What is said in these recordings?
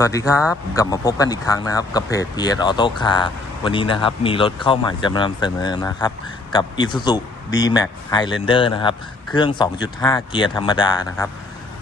สวัสดีครับกลับมาพบกันอีกครั้งนะครับ กับเพจ PS Auto Car วันนี้นะครับ มีรถเข้าใหม่จะมานำเสนอนะครับ กับ Isuzu D-Max Highlander นะครับ เครื่อง 2.5 เกียร์ธรรมดานะครับ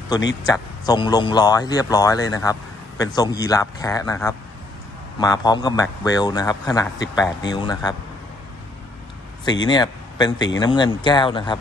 ตัวนี้จัดทรงลงล้อให้เรียบร้อยเลยนะครับ เป็นทรงยีราฟแคะนะครับ มาพร้อมกับแม็กเวลนะครับ ขนาด 18 นิ้วนะครับ สีเนี่ยเป็นสีน้ำเงินแก้วนะครับ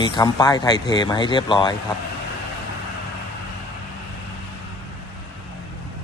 มีคำป้ายไทยเทมาให้เรียบร้อยครับ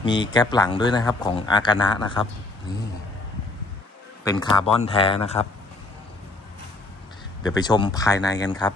มีแก๊ปหลังด้วยนะครับของอากานะนะครับนี่เป็นคาร์บอนแท้นะครับ เดี๋ยวไปชมภายในกันครับ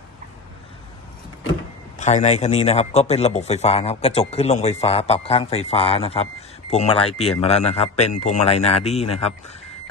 ภายในคันนี้นะครับ ก็เป็นระบบไฟฟ้านะครับ กระจกขึ้นลงไฟฟ้า ปรับข้างไฟฟ้านะครับ พวงมาลัยเปลี่ยนมาแล้วนะครับ เป็นพวงมาลัยนาดี้นะครับ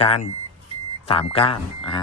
การสามก้านอ่า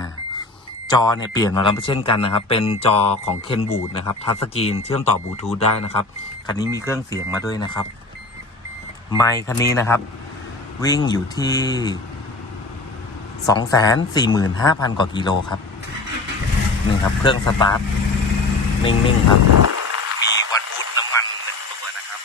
จอเนี่ยเปลี่ยนมาแล้วเช่นกันนะครับ เป็นจอของเคนบูดนะครับ ทัชสกรีนเชื่อมต่อบลูทูธได้นะครับ คันนี้มีเครื่องเสียงมาด้วยนะครับ ไมค์คันนี้นะครับ วิ่งอยู่ที่สองแสนสี่หมื่นห้าพันกว่ากิโลครับ นี่ครับ เครื่องสตาร์ท นิ่ง ๆ ครับ มีวันบูทน้ำมันหนึ่งตัวนะครับ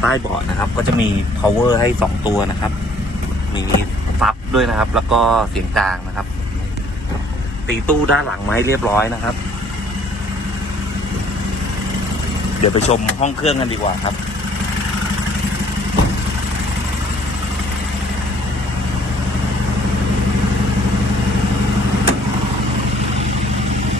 ใต้เบาะนะครับ ก็จะมี power ให้สองตัวนะครับ มีซับด้วยนะครับ แล้วก็เสียงกลางนะครับ ตีตู้ด้านหลังมาให้เรียบร้อยนะครับ เดี๋ยวไปชมห้องเครื่องกันดีกว่าครับ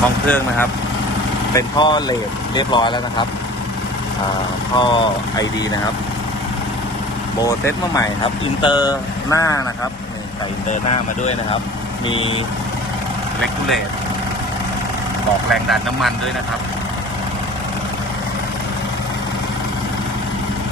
ห้องเครื่องนะครับ เป็นท่อเลดเรียบร้อยแล้วนะครับอ่าท่อไอดีนะครับ โบเซ็ตมาใหม่ครับ อินเตอร์หน้านะครับใส่อินเตอร์หน้ามาด้วยนะครับ มีเลกูเลต บอกแรงดันน้ำมันด้วยนะครับ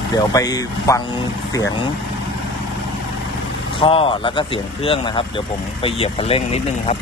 เดี๋ยวไปฟังเสียงท่อแล้วก็เสียงเครื่องนะครับ เดี๋ยวผมไปเหยียบคันเร่งนิดนึงครับ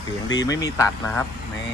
เสียงดีไม่มีตัดนะครับนี่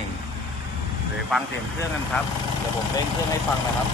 เดี๋ยวฟังเสียงเครื่องกันครับ เดี๋ยวผมเร่งเครื่องให้ฟังนะครับ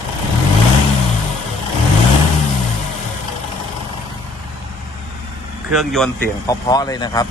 เครื่องยนต์เสียงเพราะๆเลยนะครับ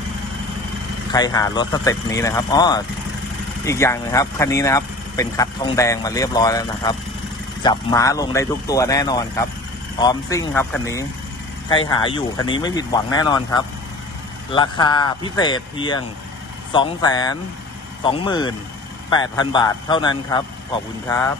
ใครหารถสเต็ปนี้นะครับอ้ออีกอย่างหนึงครับคันนี้นะครับ เป็นคัดทองแดงมาเรียบร้อยแล้วนะครับ จับม้าลงได้ทุกตัวแน่นอนครับพร้อมซิ่งครับคันนี้ ใครหาอยู่คันนี้ไม่ผิดหวังแน่นอนครับ ราคาพิเศษเพียง 2 2 8 0 0 0 บาทเท่านั้นครับ ขอบคุณครับ